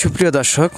সুপ্রিয় দর্শক,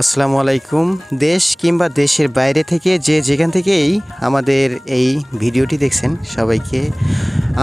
আসসালামু আলাইকুম। দেশ কিংবা দেশের বাইরে থেকে যে যেখান থেকেই আমাদের এই ভিডিওটি দেখছেন, সবাইকে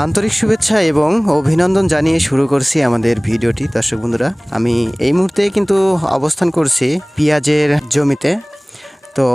আন্তরিক শুভেচ্ছা এবং অভিনন্দন জানিয়ে শুরু করছি আমাদের ভিডিওটি। দর্শক বন্ধুরা, আমি এই মুহূর্তে কিন্তু অবস্থান করছি পেঁয়াজের জমিতে। তো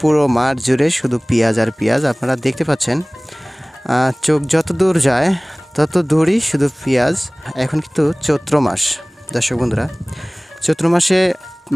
পুরো মাঠ জুড়ে শুধু পেঁয়াজ আর পেঁয়াজ আপনারা দেখতে পাচ্ছেন। চোখ যত দূর যায়, তত দূরই শুধু পেঁয়াজ। এখন কিন্তু চৈত্র মাস। দর্শক বন্ধুরা চৈত্র মাসে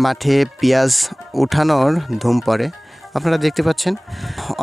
মাঠে পেঁয়াজ উঠানোর ধুম পড়ে। আপনারা দেখতে পাচ্ছেন,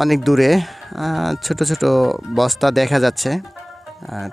অনেক দূরে ছোট ছোট বস্তা দেখা যাচ্ছে।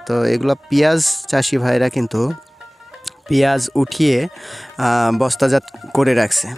তো এগুলো পেঁয়াজ চাষি ভাইরা কিন্তু পেঁয়াজ উঠিয়ে বস্তাজাত করে রাখছে।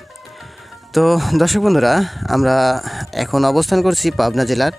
তো দর্শক বন্ধুরা, আমরা এখন অবস্থান করছি পাবনা জেলার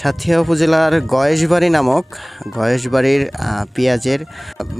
সাথিয়া উপজেলার গয়েশবাড়ি নামক, গয়েশবাড়ির পেঁয়াজের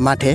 মাঠে।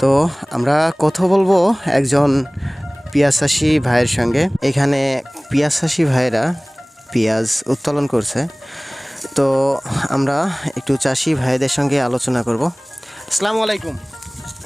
তো আমরা কথা বলব একজন পেঁয়াজ চাষি ভাইয়ের সঙ্গে। এখানে পেঁয়াজ চাষি ভাইয়েরা পেঁয়াজ উত্তোলন করছে। তো আমরা একটু চাষি ভাইদের সঙ্গে আলোচনা করব। আসসালামু আলাইকুম।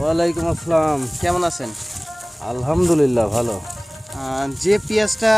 ওয়ালাইকুম আসসালাম। কেমন আছেন? আলহামদুলিল্লাহ ভালো। যে পেঁয়াজটা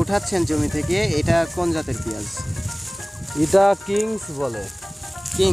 উঠাচ্ছেন জমি থেকে এটা কোন জাতের পেঁয়াজ? এটা কিংস বলে। কিং।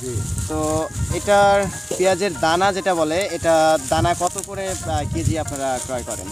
জি। তো এটার পেঁয়াজের দানা যেটা বলে এটা দানা কত করে কেজি আপনারা ক্রয় করেন?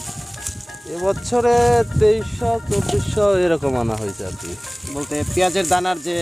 এবছরে তেইশশো চব্বিশশো এরকম আনা হয়েছে আর কি। বলতে পেঁয়াজের দানার যে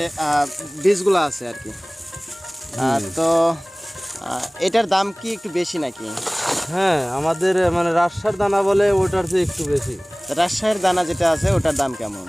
বীজগুলো আছে আর কি। তো এটার দাম কি একটু বেশি নাকি? হ্যাঁ আমাদের মানে রাজশার দানা বলে ওটার চেয়ে একটু বেশি। রাজশাহীর দানা যেটা আছে ওটার দাম কেমন?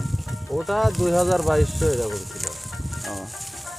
ওটা দুই হাজার বাইশশো এরকম ছিল। ও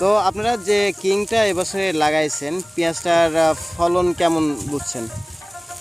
তো আপনারা যে কিংটা এবছরে লাগাইছেন পেঁয়াজটার ফলন কেমন বুঝছেন?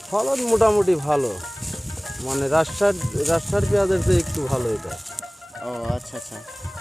ফলন মোটামুটি ভালো। মানে রাজশার রাস্তার পেঁয়াজের চেয়ে একটু ভালো এটা। ও আচ্ছা আচ্ছা।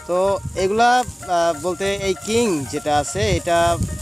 তো এগুলা বলতে এই কিং যেটা আছে এটা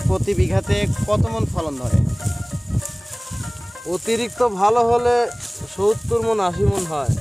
প্রতি বিঘাতে কত মন ফলন ধরে? অতিরিক্ত ভালো হলে সত্তর মন আশি মন হয়।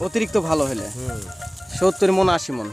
অতিরিক্ত ভালো হলে? হুম। সত্তর মন আশি মন।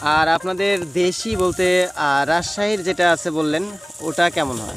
আর আপনাদের দেশি বলতে রাজশাহীর যেটা আছে বললেন ওটা কেমন হয়?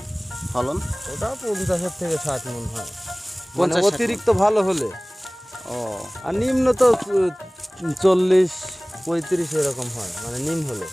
ফলন? ওটা পঞ্চাশের থেকে ষাট মন হয়। মানে পঞ্চাশ, অতিরিক্ত ভালো হলে। ও। আর নিম্ন তো চল্লিশ পঁয়ত্রিশ এরকম হয় মানে নিম হলে।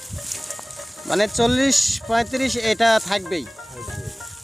মানে চল্লিশ পঁয়ত্রিশ এটা থাকবেই।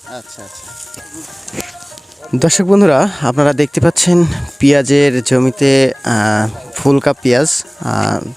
আচ্ছা আচ্ছা। দর্শক বন্ধুরা আপনারা দেখতে পাচ্ছেন পেঁয়াজের জমিতে ফুলকা পেঁয়াজ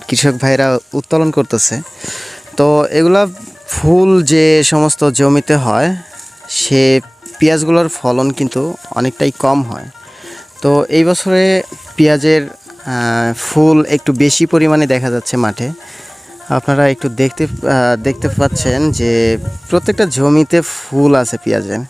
কৃষক ভাইরা উত্তোলন করতেছে। তো এগুলা ফুল যে সমস্ত জমিতে হয়, সে পেঁয়াজগুলোর ফলন কিন্তু অনেকটাই কম হয়। তো এই বছরে পেঁয়াজের ফুল একটু বেশি পরিমাণে দেখা যাচ্ছে মাঠে। আপনারা একটু দেখতে দেখতে পাচ্ছেন যে প্রত্যেকটা জমিতে ফুল আছে পেঁয়াজের।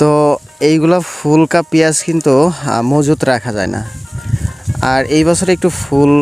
তো এইগুলো ফুলকা পেঁয়াজ কিন্তু মজুত রাখা যায় না। আর এই বছর একটু ফুল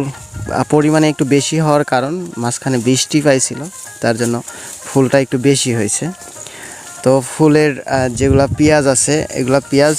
পরিমাণে একটু বেশি হওয়ার কারণ মাঝখানে বৃষ্টি পাইছিল, তার জন্য ফুলটা একটু বেশি হয়েছে। তো ফুলের যেগুলা পেঁয়াজ আছে, এগুলো পেঁয়াজ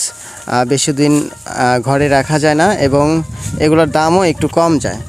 বেশি দিন ঘরে রাখা যায় না এবং এগুলোর দামও একটু কম যায়।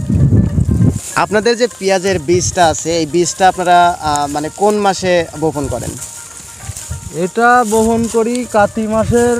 আপনাদের যে পেঁয়াজের বীজটা আছে, এই বীজটা আপনারা মানে কোন মাসে বপন করেন? এটা বহন করি কাতি মাসের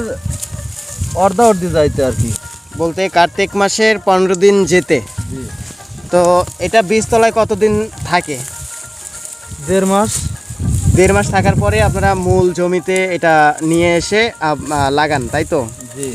অর্ধা অর্ধি যাইতে আর কি। বলতে কার্তিক মাসের পনেরো দিন যেতে। তো এটা বীজতলায় কতদিন থাকে? দেড় মাস। দেড় মাস থাকার পরে আপনারা মূল জমিতে এটা নিয়ে এসে লাগান তাই তো? জি।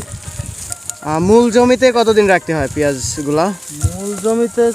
মূল জমিতে কতদিন রাখতে হয় পেঁয়াজগুলা? মূল জমিতে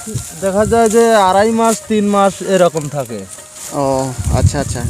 দেখা যায় যে আড়াই মাস তিন মাস এরকম থাকে। ও আচ্ছা আচ্ছা।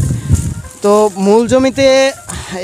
তো মূল জমিতে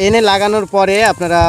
এনে লাগানোর পরে আপনারা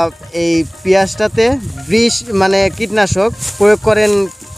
এই পেঁয়াজটাতে বিষ মানে কীটনাশক প্রয়োগ করেন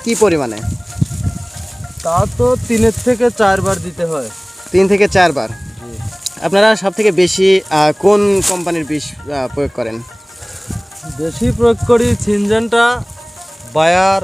কি পরিমাণে? তা তো তিনের থেকে চারবার দিতে হয়। তিন থেকে চারবার? আপনারা সব থেকে বেশি কোন কোম্পানির বিষ প্রয়োগ করেন? বেশি প্রয়োগ করি সিনজেনটা বায়ার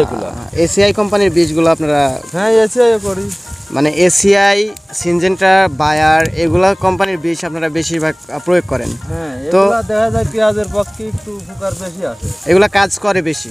এগুলা। এসিআই কোম্পানির বীজগুলো আপনারা হ্যাঁ এসিআই করি। মানে এসিআই সিনজেন্টা বায়ার এগুলা কোম্পানির বীজ আপনারা বেশিরভাগ প্রয়োগ করেন। হ্যাঁ তো- দেখা যায় পেঁয়াজের পক্ষে একটু উপকার বেশি আছে এগুলা কাজ করে বেশি?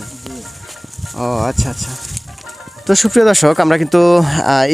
ও আচ্ছা আচ্ছা। তো সুপ্রিয় দর্শক, আমরা কিন্তু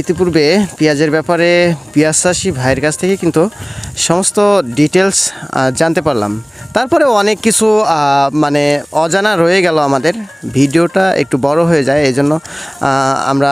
ইতিপূর্বে পেঁয়াজের ব্যাপারে পেঁয়াজ চাষি ভাইয়ের কাছ থেকে কিন্তু সমস্ত ডিটেলস জানতে পারলাম। তারপরে অনেক কিছু মানে অজানা রয়ে গেল আমাদের। ভিডিওটা একটু বড় হয়ে যায়, এই জন্য আমরা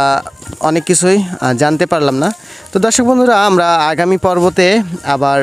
অনেক কিছুই জানতে পারলাম না। তো দর্শক বন্ধুরা, আমরা আগামী পর্বতে আবার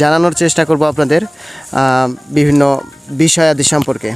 জানানোর চেষ্টা করব আপনাদের বিভিন্ন বিষয়াদি সম্পর্কে।